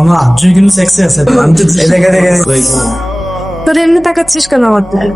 মামা তুই কিন্তু সেক্সি আছে আমি তো দেখে দেখে তোর এমনি তাকাচ্ছিস কেন আমার দিকে?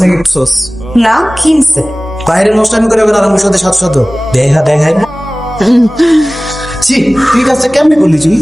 নাকি সোস না কিনছে বাইরে করে বেলা আমার সাথে সাথে সাথে দেখা দেখাই ছি তুই কাজটা কেমনে করলি তুই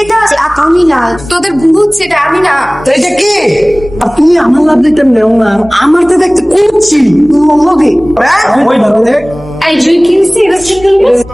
এটা আমি না তোদের বুঝছে এটা আমি না এটা কি আর তুমি আমার লাভ দিতে নেও না আমার তো দেখতে করছি ওই দেখ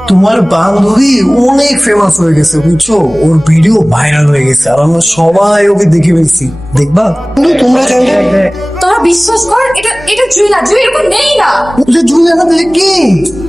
তোমার বান্ধবী অনেক ফেমাস হয়ে গেছে বুঝছ? ওর ভিডিও ভাইরাল হয়ে গেছে আর আমরা সবাই ওকে দেখে ফেলছি। দেখবা? কিন্তু তোমরা চাইলে তোরা বিশ্বাস কর এটা এটা জুই না জুই এরকম নেই না। জুই না দেখে কি?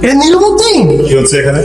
এটা নীলমতি কি হচ্ছে এখানে?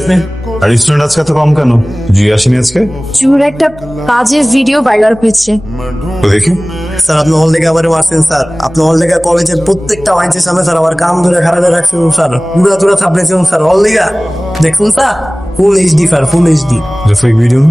আর স্টুডেন্ট আজকে এত কম কেন? জি আসেনি আজকে? জুর একটা বাজে ভিডিও ভাইরাল হয়েছে। তো দেখি। স্যার আপনি হল থেকে স্যার। আপনি হল থেকে কলেজের প্রত্যেকটা সামনে স্যার আমার কাম ধরে খারাপ রাখছেন স্যার। পুরা তুরা স্যার হল থেকে। দেখুন sir full HD sir full HD fake video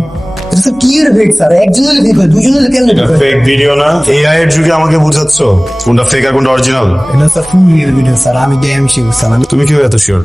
এটা কি এর ফেক স্যার? একজনের ফেক হয় দুজনের কেন ফেক ভিডিও না? এআই এর যুগে আমাকে বুঝাচ্ছ। কোনটা ফেক আর কোনটা অরিজিনাল এটা স্যার ফুল ভিডিও স্যার। আমি ড্যাম শিখব স্যার। তুমি কি এত শিওর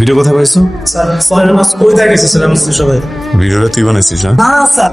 ভিডিও কোথায় পাইছো? স্যার ছয় মাস কোথায় গেছে স্যার? আমি সবাই। ভিডিওটা তুই বানাইছিস হ্যাঁ? না স্যার।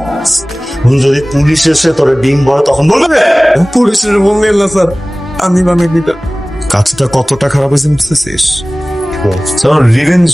যদি পুলিশ এসে তোরে ডিম বলে তখন বলবে? পুলিশের বললেন না স্যার। আমি বানিয়ে দিতাম। কাজটা কতটা খারাপ হয়েছে বুঝতেছিস? স্যার রিভেঞ্জ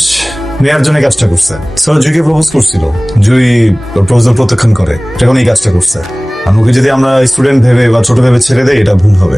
নেয়ার জন্য কাজটা করছে। স্যার জুইকে প্রপোজ করছিল। জুই প্রপোজাল প্রত্যাখ্যান করে। এখন এই কাজটা করছে। আর ওকে যদি আমরা স্টুডেন্ট ভেবে বা ছোট ভেবে ছেড়ে দেই এটা ভুল হবে।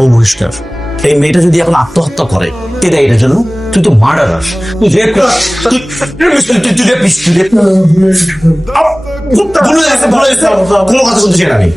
ও বহিষ্কার। এই মেয়েটা যদি এখন আত্মহত্যা করে কে দেয় এটার জন্য? তুই তো মার্ডারার। তুই রেপ তুই তুই তুই রেপ ভুলে গেছে ভুলে গেছে। কোনো কথা শুনতে চাই না আমি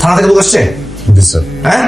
থানা থেকে লোক আসছে? হ্যাঁ?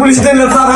পুলিশ দেন না তারা